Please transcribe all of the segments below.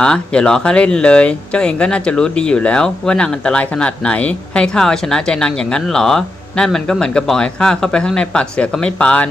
ฮะอย่าล้อข้าเล่นเลย เจ้าเองก็น่าจะรู้ดีอยู่แล้ว ว่านางอันตรายขนาดไหน ให้ข้าเอาชนะใจนางอย่างนั้นหรอ นั่นมันก็เหมือนกับบอกให้ข้าเข้าไปข้างในปากเสือก็ไม่ปาน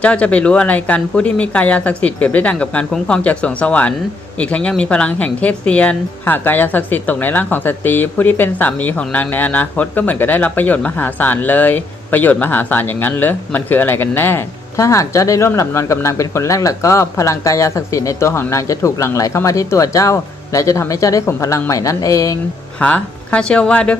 เจ้าจะไปรู้อะไรกันผู้ที่มีกายาศักดิ์สิทธิ์เปรียบได้ดังกับการคุ้มครองจากสวงสวรรค์ อีกทั้งยังมีพลังแห่งเทพเซียน หากกายาศักดิ์สิทธิ์ตกในร่างของสตรีผู้ที่เป็นสามีของนางในอนาคตก็เหมือนกับได้รับประโยชน์มหาศาลเลย ประโยชน์มหาศาลอย่างนั้นเหรอมันคืออะไรกันแน่ ถ้าหากเจ้าได้ร่วมหลับนอนกับนางเป็นคนแรกแล้วก็พลังกายาศักดิ์สิทธิ์ในตัวของนางจะถูกหลั่งไหลเข้ามาที่ตัวเจ้า และจะทำให้เจ้าได้ขุมพลังใหม่นั่นเองฮะข้าเชื่อว่าด้วย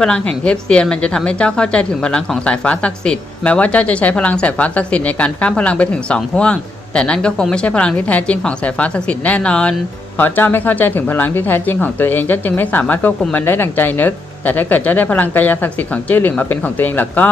พลังแห่งเทพเซียนมันจะทำให้เจ้าเข้าใจถึงพลังของสายฟ้าศักดิ์สิทธิ์แม้ว่าเจ้าจะใช้พลังสายฟ้าศักดิ์สิทธิ์ในการข้ามพลังไปถึงสองห่วง แต่นั่นก็คงไม่ใช่พลังที่แท้จริงของสายฟ้าศักดิ์สิทธิ์แน่นอนเพราะเจ้าไม่เข้าใจถึงพลังที่แท้จริงของตัวเองเจ้าจึงไม่สามารถควบคุมมันได้ดังใจนึก แต่ถ้าเกิดเจ้าได้พลังกายศักดิ์สิทธิ์ของจื้อหลิงมาเป็นของตัวเองแล้วก็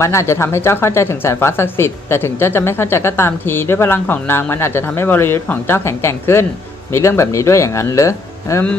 มันอาจจะทำให้เจ้าเข้าใจถึงสายฟ้าศักดิ์สิทธิ์แต่ถึงเจ้าจะไม่เข้าใจก็ตามทีด้วยพลังของนางมันอาจจะทำให้บริยุทธ์ของเจ้าแข็งแกร่งขึ้น มีเรื่องแบบนี้ด้วยอย่างนั้นเหรออืม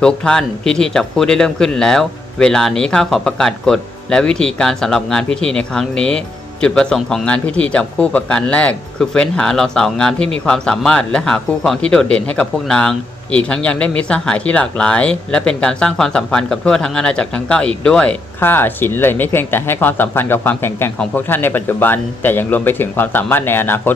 ทุกท่านพิธีจับคู่ได้เริ่มขึ้นแล้ว เวลานี้ข้าขอประกาศกฎ และวิธีการสำหรับงานพิธีในครั้งนี้ จุดประสงค์ของงานพิธีจับคู่ประการแรก คือเฟ้นหาเหล่าสาวงามที่มีความสามารถและหาคู่ครองที่โดดเด่นให้กับพวกนาง อีกทั้งยังได้มิตรสหายที่หลากหลาย และเป็นการสร้างความสัมพันธ์กับทั่วทั้งอาณาจักรทั้งเก้าอีกด้วย ข้าฉินเลยไม่เพียงแต่ให้ความสัมพันธ์กับความแข็งแกร่งของพวกท่านในปัจจุบัน แต่ยังรวมไปถึงความสามารถในอนาคต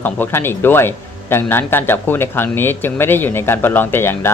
ของพวกท่านอีกด้วย ดังนั้นการจับคู่ในครั้งนี้จึงไม่ได้อยู่ในการประลองแต่อย่างใด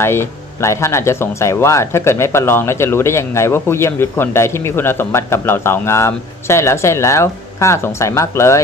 หลายท่านอาจจะสงสัยว่าถ้าเกิดไม่ประลองแล้วจะรู้ได้ยังไงว่าผู้เยี่ยมยุทธคนใดที่มีคุณสมบัติกับเหล่าสาวงาม ใช่แล้วใช่แล้ว ข้าสงสัยมากเลย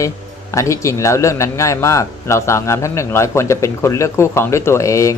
อันที่จริงแล้วเรื่องนั้นง่ายมากเหล่าสาวงามทั้ง 100 คนจะเป็นคนเลือกคู่ของด้วยตัวเอง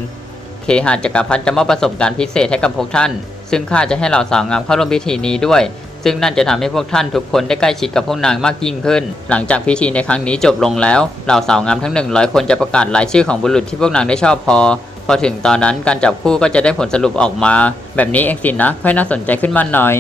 เคหาจักรพรรดิจะมอบประสบการณ์พิเศษให้กับพวกท่าน ซึ่งข้าจะให้เหล่าสาวงามเข้าร่วมพิธีนี้ด้วย ซึ่งนั่นจะทำให้พวกท่านทุกคนได้ใกล้ชิดกับพวกนางมากยิ่งขึ้น หลังจากพิธีในครั้งนี้จบลงแล้ว เหล่าสาวงามทั้ง 100 คนจะประกาศรายชื่อของบุรุษที่พวกนางได้ชอบพอ พอถึงตอนนั้นการจับคู่ก็จะได้ผลสรุปออกมา แบบนี้เองสินะค่อยน่าสนใจขึ้นมาหน่อย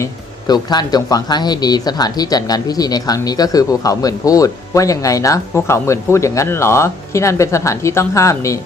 ทุกท่านจงฟังข้าให้ดีสถานที่จัดงานพิธีในครั้งนี้ก็คือภูเขาหมื่นพูด ว่ายังไงนะภูเขาหมื่นพูดอย่างนั้นหรอ ที่นั่นเป็นสถานที่ต้องห้ามนี่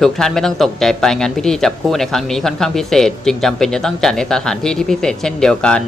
ทุกท่านไม่ต้องตกใจไปงานพิธีจับคู่ในครั้งนี้ค่อนข้างพิเศษ จึงจำเป็นจะต้องจัดในสถานที่ที่พิเศษเช่นเดียวกัน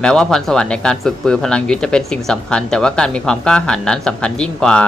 แม้ว่าพรสวรรค์ในการฝึกปือพลังยุทธจะเป็นสิ่งสำคัญ แต่ว่าการมีความกล้าหาญนั้นสำคัญยิ่งกว่า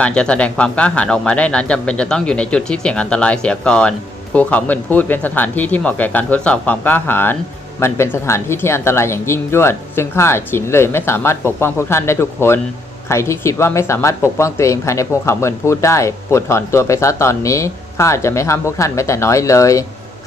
การจะแสดงความกล้าหาญออกมาได้นั้นจำเป็นจะต้องอยู่ในจุดที่เสี่ยงอันตรายเสียก่อนภูเขาหมื่นพูดเป็นสถานที่ที่เหมาะแก่การทดสอบความกล้าหาญมันเป็นสถานที่ที่อันตรายอย่างยิ่งยวด ซึ่งข้าฉินเลยไม่สามารถปกป้องพวกท่านได้ทุกคน ใครที่คิดว่าไม่สามารถปกป้องตัวเองภายในภูเขาเหมือนพูดได้ ปวดถอนตัวไปซะตอนนี้ ข้าจะไม่ห้ามพวกท่านแม้แต่น้อยเลย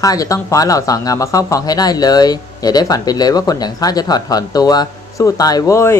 ข้าจะต้องคว้าเหล่าสาวงามมาครอบครองให้ได้เลยอย่าได้ฝันไปเลยว่าคนอย่างข้าจะถอดถอนตัว สู้ตายเว้ย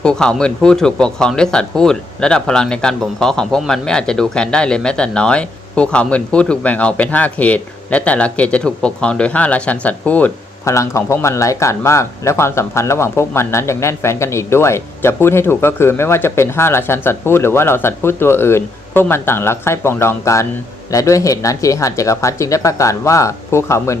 ภูเขาหมื่นพูดถูกปกครองด้วยสัตว์พูด ระดับพลังในการบ่มเพาะของพวกมันไม่อาจจะดูแคลนได้เลยแม้แต่น้อยภูเขาหมื่นพูดถูกแบ่งออกเป็น 5 เขต และแต่ละเขตจะถูกปกครองโดย 5 ราชันสัตว์พูด พลังของพวกมันไร้กาจมาก และความสัมพันธ์ระหว่างพวกมันนั้นยังแน่นแฟ้นกันอีกด้วย จะพูดให้ถูกก็คือไม่ว่าจะเป็น 5 ราชันสัตว์พูดหรือว่าเราสัตว์พูดตัวอื่น พวกมันต่างรักใคร่ปองดองกัน และด้วยเหตุนั้นเคหัดจักรพรรดิจึงได้ประกาศว่าภูเขาเหมื่น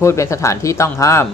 พูดเป็นสถานที่ต้องห้าม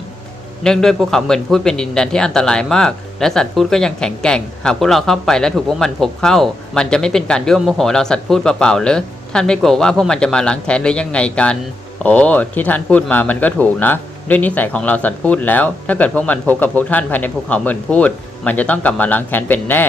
เนื่องด้วยภูเขาเหมื่นพูดเป็นดินแดนที่อันตรายมาก และสัตว์พูดก็ยังแข็งแกร่ง หากพวกเราเข้าไปและถูกพวกมันพบเข้า มันจะไม่เป็นการยั่วโมโหเราสัตว์พูดเปล่าๆเลยท่านไม่กลัวว่าพวกมันจะมาล้างแค้นหรือยังไงกัน โอ้ที่ท่านพูดมามันก็ถูกนะ ด้วยนิสัยของเราสัตว์พูดแล้ว ถ้าเกิดพวกมันพบกับพวกท่านภายในภูเขาเหมื่นพูด มันจะต้องกลับมาล้างแค้นเป็นแน่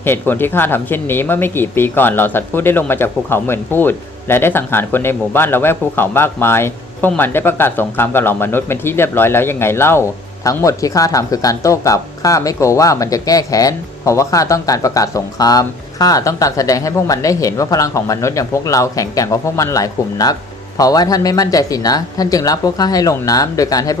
เหตุผลที่ข้าทำเช่นนี้เมื่อไม่กี่ปีก่อนเราสัตว์พูดได้ลงมาจากภูเขาหมื่นพูด และได้สังหารคนในหมู่บ้านละแวกภูเขามากมาย พวกมันได้ประกาศสงครามกับเหล่ามนุษย์เป็นที่เรียบร้อยแล้วยังไงเล่า ทั้งหมดที่ข้าทำคือการโต้กลับ ข้าไม่กลัวว่ามันจะแก้แค้น เพราะว่าข้าต้องการประกาศสงคราม ข้าต้องการแสดงให้พวกมันได้เห็นว่าพลังของมนุษย์อย่างพวกเราแข็งแกร่งกว่าพวกมันหลายขุมนัก เพราะว่าท่านไม่มั่นใจสินะ ท่านจึงรับพวกข้าให้ลงน้ำโดยการให้พ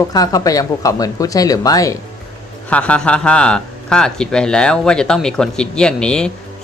วกข้าเข้าไปยังภูเขาเหมือนพูดใช่หรือไม่ ฮ่าฮ่าฮ่าฮ่าข้าคิดไว้แล้วว่าจะต้องมีคนคิดเยี่ยงนี้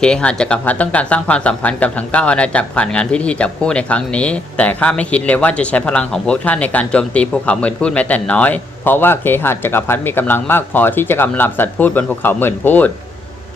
เคหะจักรพรรดิต้องการสร้างความสัมพันธ์กับทั้งเก้าอาณาจักรผ่านงานพิธีจับคู่ในครั้งนี้ แต่ข้าไม่คิดเลยว่าจะใช้พลังของพวกท่านในการโจมตีภูเขาหมื่นพูดแม้แต่น้อย เพราะว่าเคหะจักรพรรดิมีกำลังมากพอที่จะกำลับสัตว์พูดบนภูเขาหมื่นพูด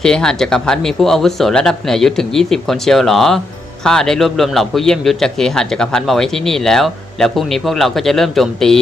เคหะจักรพรรดิมีผู้อาวุโสระดับเหนือยุทธถึง 20 คนเชียวหรอข้าได้รวบรวมเหล่าผู้เยี่ยมยุทธจากเคหะจักรพรรดิมาไว้ที่นี่แล้ว แล้วพรุ่งนี้พวกเราก็จะเริ่มโจมตี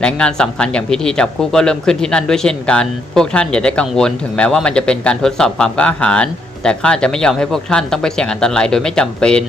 และงานสำคัญอย่างพิธีจับคู่ก็เริ่มขึ้นที่นั่นด้วยเช่นกัน พวกท่านอย่าได้กังวล ถึงแม้ว่ามันจะเป็นการทดสอบความกล้าหาญ แต่ข้าจะไม่ยอมให้พวกท่านต้องไปเสี่ยงอันตรายโดยไม่จำเป็น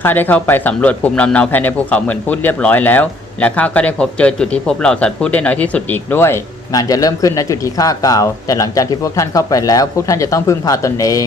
ข้าได้เข้าไปสำรวจภูมิลำเนาภายในภูเขาเหมือนพูดเรียบร้อยแล้ว และข้าก็ได้พบเจอจุดที่พบเหล่าสัตว์พูดได้น้อยที่สุดอีกด้วย งานจะเริ่มขึ้นณจุดที่ข้ากล่าว แต่หลังจากที่พวกท่านเข้าไปแล้ว พวกท่านจะต้องพึ่งพาตนเอง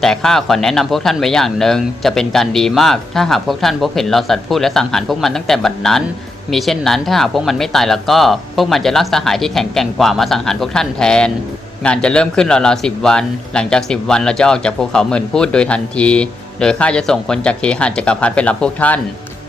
แต่ข้าขอแนะนำพวกท่านไว้อย่างหนึ่ง จะเป็นการดีมาก ถ้าหากพวกท่านพบเห็นเราสัตว์พูดและสังหารพวกมันตั้งแต่บัดนั้น มีเช่นนั้น ถ้าหากพวกมันไม่ตายแล้วก็ พวกมันจะลากสหายที่แข็งแกร่งกว่ามาสังหารพวกท่านแทน งานจะเริ่มขึ้นราวๆสิบวัน หลังจากสิบวันเราจะออกจากภูเขาหมื่นพูดโดยทันที โดยข้าจะส่งคนจากเคหะจักรพรรดิไปรับพวกท่าน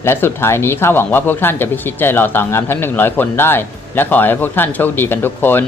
และสุดท้ายนี้ข้าหวังว่าพวกท่านจะพิชิตใจเหล่าสาวงามทั้ง 100 คนได้ และขอให้พวกท่านโชคดีกันทุกคน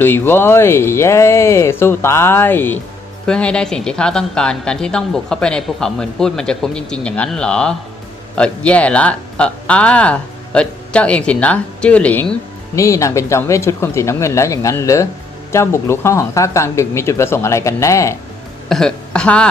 ลุยโว้ย เย้ สู้ตาย เพื่อให้ได้สิ่งที่ข้าต้องการการที่ต้องบุกเข้าไปในภูเขาหมื่นพูดมันจะคุ้มจริง ๆ อย่างนั้นเหรอ เออแย่ละ เอออ้า เออเจ้าเองสินนะ จื้อหลิง นี่นางเป็นจอมเวทชุดคุมสีน้ำเงินแล้วอย่างนั้นเหรอ เจ้าบุกลุกห้องของข้ากลางดึกมีจุดประสงค์อะไรกันแน่ เอออ้า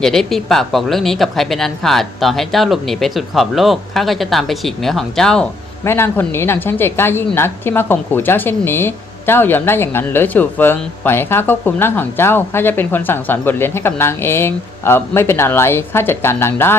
อย่าได้ปีปากบอกเรื่องนี้กับใครเป็นอันขาด ต่อให้เจ้าหลบหนีไปสุดขอบโลกข้าก็จะตามไปฉีกเนื้อของเจ้า แม่นางคนนี้นางช่างใจกล้ายิ่งนักที่มาข่มขู่เจ้าเช่นนี้ เจ้ายอมได้อย่างนั้นหรือฉูเฟิงปล่อยให้ข้าควบคุมร่างของเจ้าข้าจะเป็นคนสั่งสอนบทเรียนให้กับนางเองเออไม่เป็นอะไรข้าจัดการนางได้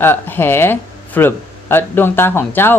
เออแหฟรึบเออดวงตาของเจ้า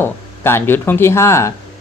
การยุดห้องที่ห้า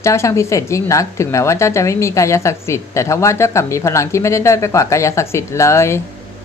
เจ้าช่างพิเศษยิ่งนัก ถึงแม้ว่าเจ้าจะไม่มีกายศักดิ์สิทธิ์แต่ถ้าว่าเจ้ากลับมีพลังที่ไม่ได้ด้อยไปกว่ากายศักดิ์สิทธิ์เลย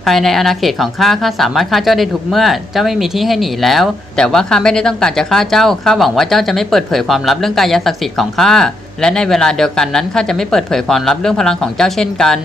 ภายในอาณาเขตของข้าข้าสามารถฆ่าเจ้าได้ทุกเมื่อ เจ้าไม่มีที่ให้หนีแล้ว แต่ว่าข้าไม่ได้ต้องการจะฆ่าเจ้าข้าหวังว่าเจ้าจะไม่เปิดเผยความลับเรื่องกายศักดิ์สิทธิ์ของข้าและในเวลาเดียวกันนั้นข้าจะไม่เปิดเผยความลับเรื่องพลังของเจ้าเช่นกัน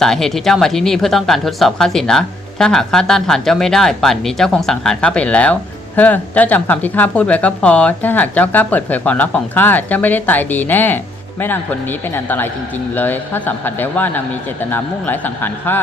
สาเหตุที่เจ้ามาที่นี่เพื่อต้องการทดสอบข้าสินะถ้าหากข้าต้านทานเจ้าไม่ได้ ป่านนี้เจ้าคงสังหารข้าไปแล้ว เฮ้อ เจ้าจำคำที่ข้าพูดไว้ก็พอ ถ้าหากเจ้ากล้าเปิดเผยความลับของข้า เจ้าไม่ได้ตายดีแน่ แม่นางคนนี้เป็นอันตรายจริง ๆ เลย ข้าสัมผัสได้ว่านางมีเจตนามุ่งร้ายสังหารข้า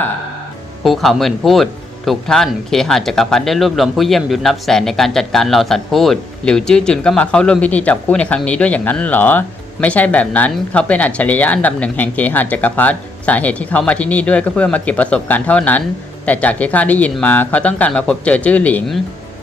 ภูเขาหมื่นพูดทุกท่าน เคหะจักรพรรดิได้รวบรวมผู้เยี่ยมยุทธนับแสนในการจัดการเหล่าสัตว์พูด หลิวจื้อจุนก็มาเข้าร่วมพิธีจับคู่ในครั้งนี้ด้วยอย่างนั้นเหรอ ไม่ใช่แบบนั้น เขาเป็นอัจฉริยะอันดับหนึ่งแห่งเคหะจักรพรรดิ สาเหตุที่เขามาที่นี่ด้วยก็เพื่อมาเก็บประสบการณ์เท่านั้น แต่จากที่ข้าได้ยินมา เขาต้องการมาพบเจอจื้อหลิง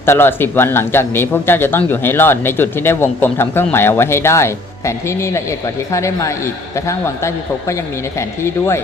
ตลอด 10 วันหลังจากนี้พวกเจ้าจะต้องอยู่ให้รอดในจุดที่ได้วงกลมทำเครื่องหมายเอาไว้ให้ได้ แผนที่นี่ละเอียดกว่าที่ข้าได้มาอีก กระทั่งวังใต้พิภพก็ยังมีในแผนที่ด้วย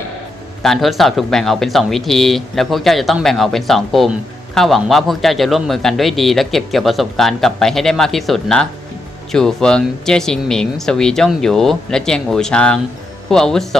การทดสอบถูกแบ่งออกเป็น 2 วิธี และพวกเจ้าจะต้องแบ่งออกเป็น 2 กลุ่มข้าหวังว่าพวกเจ้าจะร่วมมือกันด้วยดี และเก็บเกี่ยวประสบการณ์กลับไปให้ได้มากที่สุดนะชูเฟิง เจี้ยชิงหมิง สวีจ้องหยูและเจียงอู่ชาง ผู้อาวุโส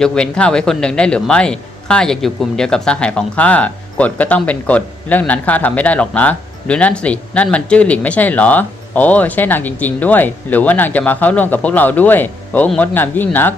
ยกเว้นข้าไว้คนหนึ่งได้หรือไม่ข้าอยากอยู่กลุ่มเดียวกับสหายของข้ากฎก็ต้องเป็นกฎเรื่องนั้นข้าทำไม่ได้หรอกนะ ดูนั่นสิ นั่นมันจื้อหลิงไม่ใช่เหรอ โอ้ใช่นางจริง ๆ ด้วย หรือว่านางจะมาเข้าร่วมกับพวกเราด้วย โอ้งดงามยิ่งนัก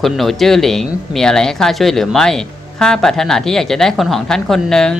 คุณหนูจื้อหลิง มีอะไรให้ข้าช่วยหรือไม่ข้าปรารถนาที่อยากจะได้คนของท่านคนหนึ่ง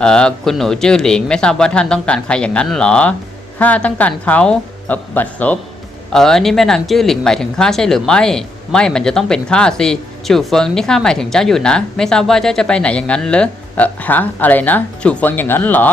เออคุณหนูจื้อหลิงไม่ทราบว่าท่านต้องการใครอย่างนั้นเหรอข้าต้องการเขาเออบัดซบเออนี่แม่นางจื้อหลิงหมายถึงข้าใช่หรือไม่ ไม่มันจะต้องเป็นข้าสิชูเฟิงนี่ข้าหมายถึงเจ้าอยู่นะ ไม่ทราบว่าเจ้าจะไปไหนอย่างนั้นเหรอเออฮะอะไรนะ ชูเฟิงอย่างนั้นเหรอ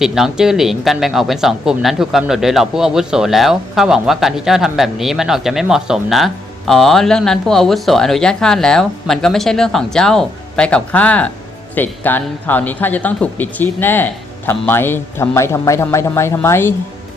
สิทธิ์น้องจื้อหลิงการแบ่งออกเป็นสองกลุ่มนั้นถูกกำหนดโดยเหล่าผู้อาวุโสแล้วข้าหวังว่าการที่เจ้าทำแบบนี้มันออกจะไม่เหมาะสมนะ อ๋อ เรื่องนั้นผู้อาวุโสอนุญาตข้าแล้ว มันก็ไม่ใช่เรื่องของเจ้า ไปกับข้าเสร็จกันคราวนี้ข้าจะต้องถูกปิดชีพแน่ทำไมทำไมทำไมทำไมทำไมทำไม